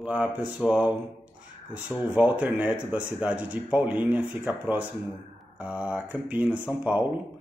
Olá pessoal, eu sou o Walter Neto da cidade de Paulínia, fica próximo a Campinas, São Paulo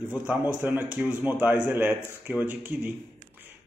e vou estar mostrando aqui os modais elétricos que eu adquiri.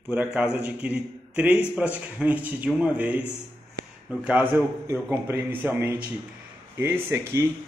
Por acaso adquiri três praticamente de uma vez. No caso eu, eu comprei inicialmente esse aqui,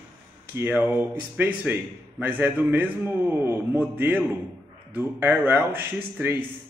que é o Spaceway, mas é do mesmo modelo do Airwell X3.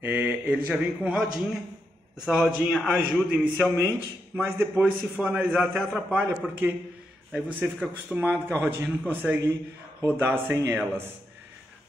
É, ele já vem com rodinha essa rodinha ajuda inicialmente, mas depois se for analisar até atrapalha, porque aí você fica acostumado que a rodinha não consegue rodar sem elas.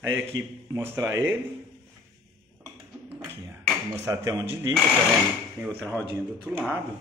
Aí aqui mostrar ele. Aqui. Vou mostrar até onde liga, tá vendo? Tem outra rodinha do outro lado.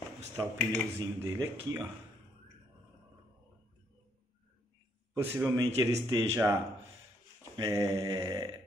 Vou mostrar o pneuzinho dele aqui, ó. Possivelmente ele esteja é,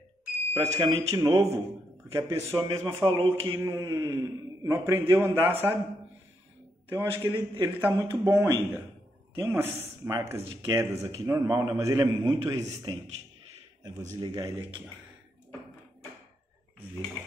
praticamente novo, porque a pessoa mesma falou que não, não aprendeu a andar, sabe? Então eu acho que ele, ele tá muito bom ainda. Tem umas marcas de quedas aqui normal, né? Mas ele é muito resistente. Eu vou desligar ele aqui, ó. Desligou.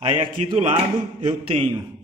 Aí aqui do lado eu tenho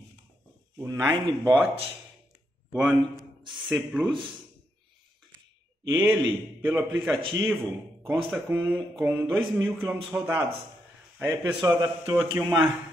o Ninebot One C Plus. Ele, pelo aplicativo, consta com, com 2 mil quilômetros rodados. Aí a pessoa adaptou aqui uma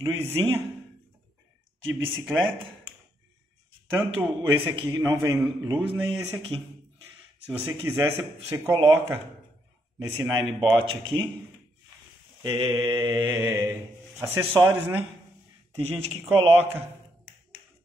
luzinha de bicicleta. Tanto esse aqui não vem luz, nem esse aqui. Se você quiser, você, coloca nesse Ninebot aqui é, acessórios, né? Tem gente que coloca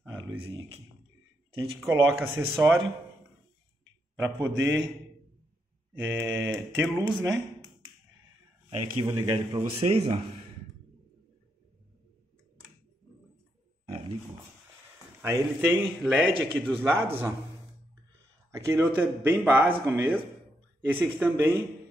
a luzinha aqui. Tem gente que coloca acessório para poder é, ter luz, né? Aí aqui vou ligar ele para vocês, ó. É, ligou. Aí ele tem LED aqui dos lados, ó. Aquele outro é bem básico mesmo. Esse aqui também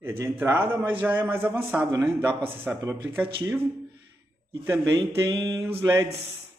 é de entrada, mas já é mais avançado, né? Dá para acessar pelo aplicativo. E também tem os LEDs.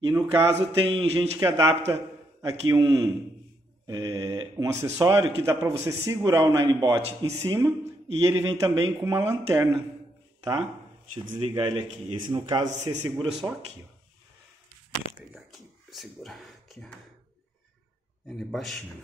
E no caso tem gente que adapta aqui um, é, um acessório que dá para você segurar o Ninebot em cima e ele vem também com uma lanterna, tá? Deixa eu desligar ele aqui. Esse, no caso, você segura só aqui, ó. Eu pegar aqui, segura aqui, ó. Ele é baixinho.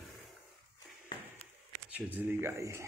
Deixa eu desligar ele.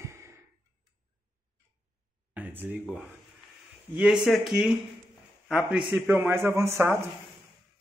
Aí, desligou. E esse aqui, a princípio, é o mais avançado.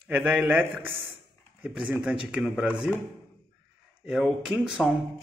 É da Electrics, representante aqui no Brasil. É o Kingson.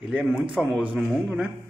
Ele é muito famoso no mundo, né?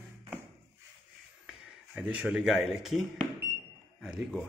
Aí deixa eu ligar ele aqui. Ah, ligou.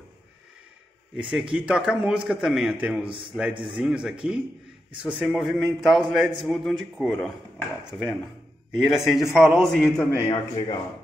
Esse aqui toca música também, ó. tem os LEDzinhos aqui. E se você movimentar, os LEDs mudam de cor, ó. Lá, tá vendo? E ele acende farolzinho também, ó que legal.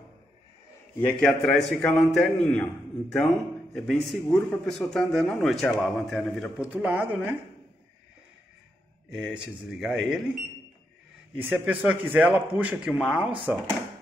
E aqui atrás fica a lanterninha, ó. Então, é bem seguro para a pessoa estar tá andando à noite. Olha lá, a lanterna vira para outro lado, né? É, deixa eu desligar ele. E se a pessoa quiser, ela puxa aqui uma alça, ó.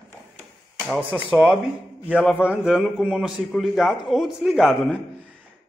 A alça sobe e ela vai andando com o monociclo ligado ou desligado, né?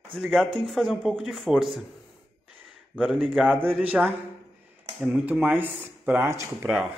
Desligado tem que fazer um pouco de força. Agora ligado ele já é muito mais prático para...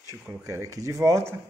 Deixa eu colocar ele aqui de volta.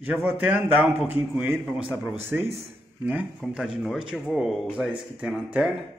Já vou até andar um pouquinho com ele para mostrar para vocês, né? Como tá de noite, eu vou usar esse que tem lanterna.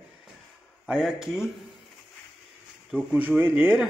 Aí aqui, tô com joelheira,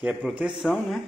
que é proteção, né?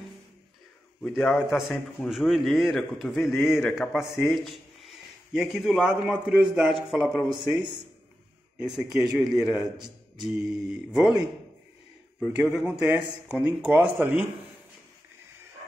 O ideal é estar sempre com joelheira, cotoveleira, capacete. E aqui do lado uma curiosidade que falar para vocês. Esse aqui é joelheira de, de vôlei. Porque o que acontece? Quando encosta ali,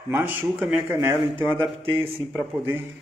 machuca minha canela. Então eu adaptei assim para poder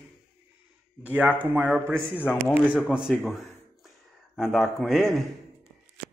guiar com maior precisão. Vamos ver se eu consigo andar com ele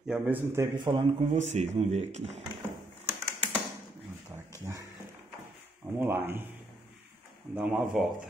e ao mesmo tempo falando com vocês. Vamos ver aqui. Vou botar aqui, ó. Vamos lá, hein? Vamos dar uma volta.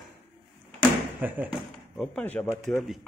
Opa, já bateu ali.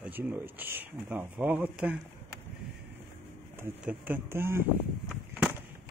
Tá de noite. Vamos dar uma volta.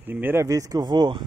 Primeira vez que eu vou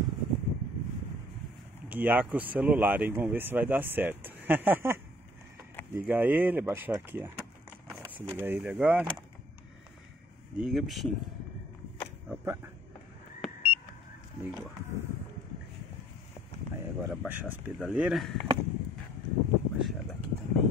guiar com o celular, hein? Vamos ver se vai dar certo. Ligar ele, baixar aqui, ó. Posso ligar ele agora. Liga, bichinho. Opa. Ligou. Agora baixar as pedaleiras. Baixar daqui também.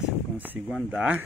se eu consigo andar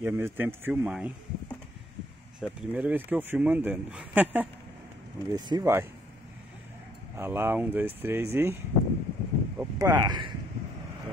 e ao mesmo tempo filmar, hein? Essa é a primeira vez que eu filmo andando. Vamos ver se vai. Olha lá, um, dois, três e... Opa!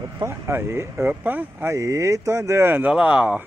Opa, aí, opa, aí, tô andando, olha lá, ó.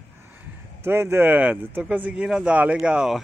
tô andando, tô conseguindo andar, legal.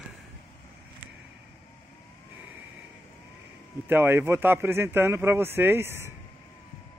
Então aí vou estar apresentando para vocês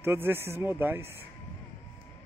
todos esses modais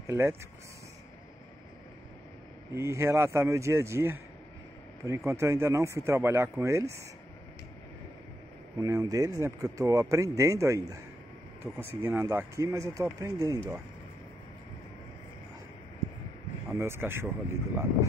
elétricos e relatar meu dia a dia. Por enquanto eu ainda não fui trabalhar com eles, com nenhum deles, né? Porque eu estou aprendendo ainda. Estou conseguindo andar aqui, mas eu estou aprendendo, ó. Olha meus cachorros ali do lado.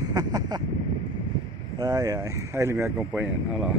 ai, ai. Ele me acompanhando, olha lá.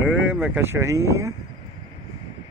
Oi, meu cachorrinho.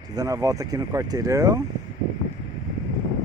Tô dando a volta aqui no quarteirão.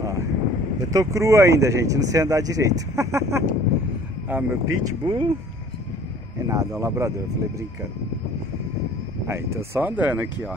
Ó, eu tô cru ainda, gente. Não sei andar direito. ah, meu pitbull. É nada, é um labrador. Falei brincando. Aí, tô só andando aqui, ó.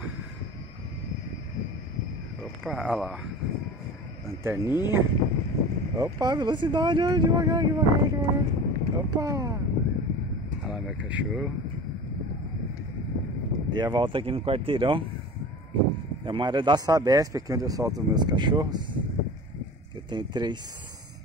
Opa, olha lá. Lanterninha. Opa, velocidade, devagar, devagar, devagar. Opa! Olha lá meu cachorro. Dei a volta aqui no quarteirão. É uma área da Sabesp aqui onde eu solto meus cachorros. Eu tenho três,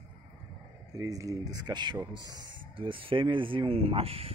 três lindos cachorros. Duas fêmeas e um macho.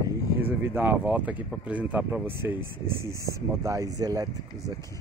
Aí resolvi dar uma volta aqui para apresentar para vocês esses modais elétricos aqui.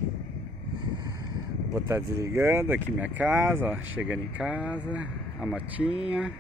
Vou estar desligando aqui minha casa, ó, chegando em casa, a motinha.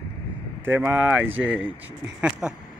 Até mais, gente.